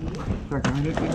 I hit you?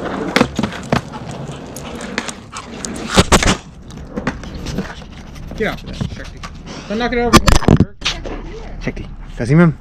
Get out Shakti. Don't knock it over. Shakti, kasih ma'am.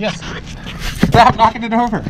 Yes. Stop knocking it over.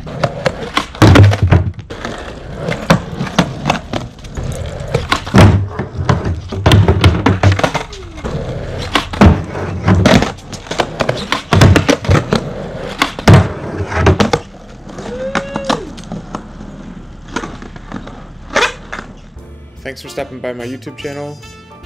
Thanks for stopping by my YouTube channel.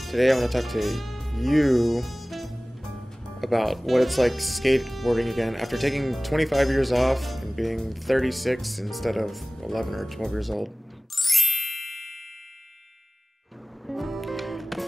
Today I want to talk to you about what it's like skateboarding again after taking 25 years off and being 36 instead of 11 or 12 years old.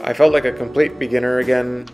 I felt like a complete beginner again.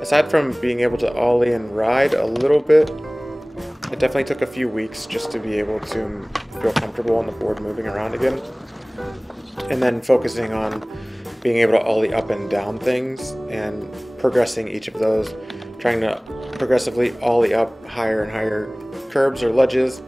Aside from being able to ollie and ride a little bit, it definitely took a few weeks just to be able to feel comfortable on the board moving around again and then focusing on being able to ollie up and down things and progressing each of those, trying to progressively ollie up higher and higher curbs or ledges,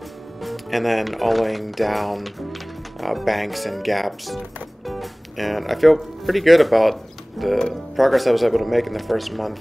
and then ollieing down uh, banks and gaps. And I feel pretty good about the progress I was able to make in the first month.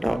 Now,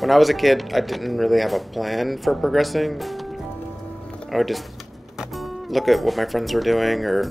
when I was a kid, I didn't really have a plan for progressing. I would just look at what my friends were doing or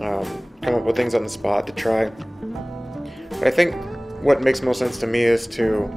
um, come up with things on the spot to try. But I think what makes most sense to me is to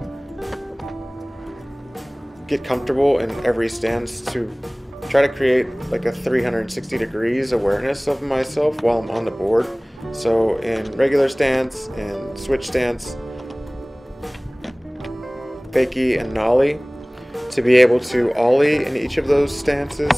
get comfortable in every stance to try to create like a 360 degrees awareness of myself while I'm on the board. So in regular stance, in switch stance, fakie, and nollie, to be able to ollie in each of those stances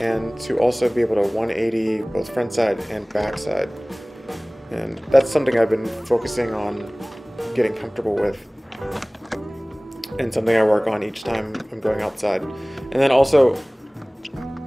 and to also be able to 180 both front side and back side. And that's something I've been focusing on getting comfortable with and something I work on each time I'm going outside. And then also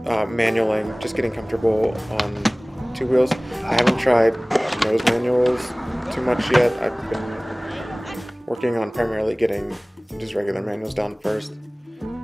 uh, manualing, just getting comfortable on two wheels. I haven't tried nose manuals too much yet. I've been working on primarily getting just regular manuals down first.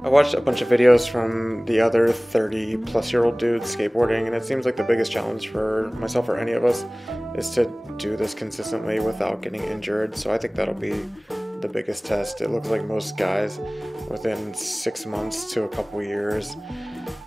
I watched a bunch of videos from the other 30 plus year old dudes skateboarding, and it seems like the biggest challenge for myself or any of us is to do this consistently without getting injured. So I think that'll be the biggest test. It looks like most guys within six months to a couple years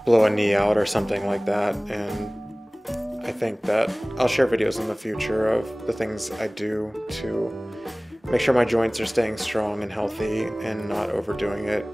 blow a knee out or something like that. And I think that I'll share videos in the future of the things I do to make sure my joints are staying strong and healthy and not overdoing it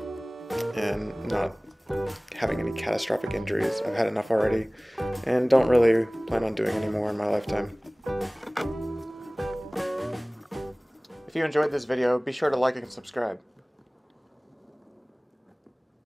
and not having any catastrophic injuries. I've had enough already and don't really plan on doing any more in my lifetime. If you enjoyed this video, be sure to like and subscribe.